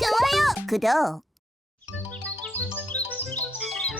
좋아요. 구독.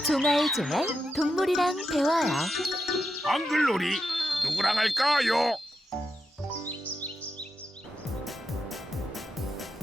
종알종알 동물이랑 배워요. 한글놀이 누구랑 할까요?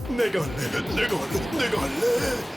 내가 할래, 내가 할래, 내가 할래.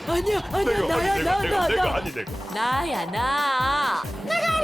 아니야, 아니야, 내가 나야, 나, 내가, 나, 내가, 나. 아니 내가. 나야, 나. 내가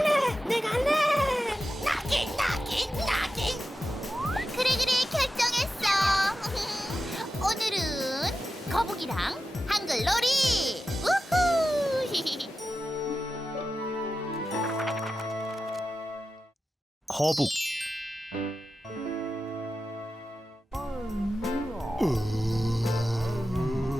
거북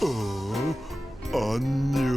어, 안녕.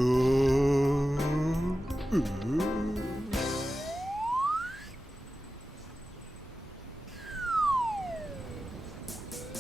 으.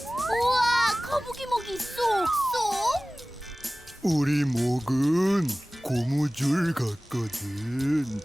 우와 거북이 목이 쏙쏙. 우리 목은 고무줄 같거든.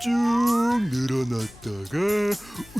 쭉 늘어났다가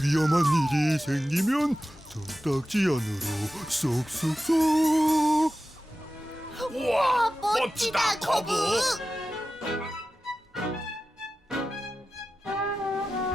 위험한 일이 생기면 등딱지 안으로 쏙쏙쏙. 우와 멋지다 거북.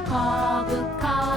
거북, 거북,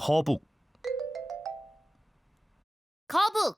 거북. 거북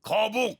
거북.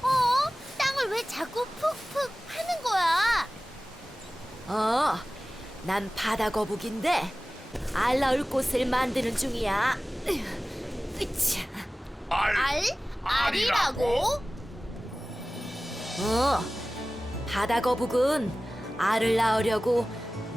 어? 땅을 왜 자꾸 푹푹 하는 거야? 어, 난 바다 거북인데 알 낳을 곳을 만드는 중이야. 알? 알이라고? 어, 바다 거북은 알을 낳으려고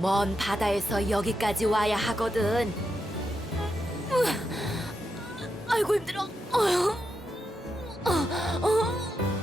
먼 바다에서 여기까지 와야 하거든. 으, 아이고 힘들어. 어, 어,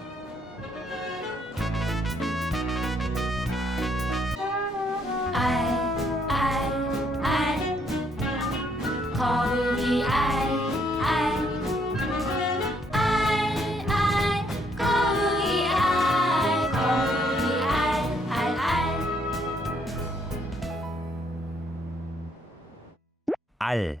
알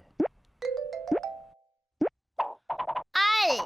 알.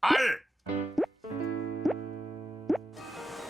알!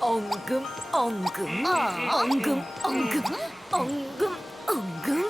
엉금, 엉금. 어? 엉금, 엉금. 엉금, 엉금.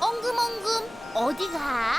엉금엉금 어디가?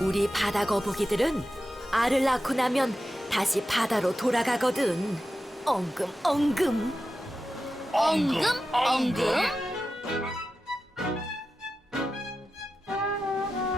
우리 바다 거북이들은 알을 낳고 나면 다시 바다로 돌아가거든. 엉금, 엉금. 엉금 엉금.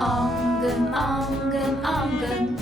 엉금 엉금 엉금.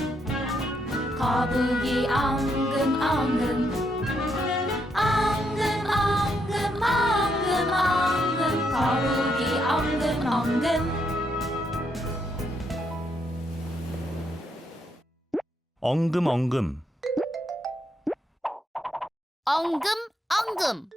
거북이 엉금 엉금. 엉금 엉금 엉금 엉금. 거북이 엉금 엉금. 엉금 엉금. 엉금 엉금.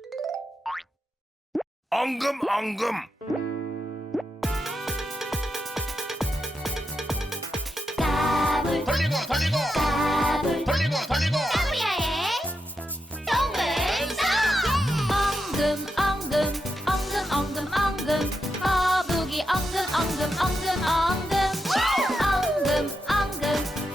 엉금 엉금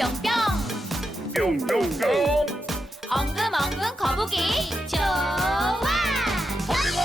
뿅뿅 뿅뿅뿅 엉금 엉금 거북이 좋아 돌리고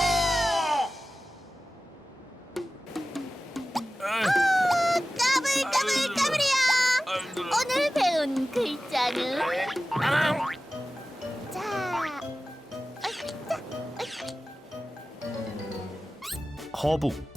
까불 까불 까불이야. 오늘 배운 글자는 자. 어이, 자. 어이. 거북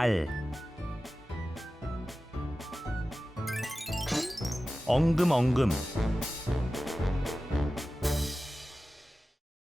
알. 엉금 엉금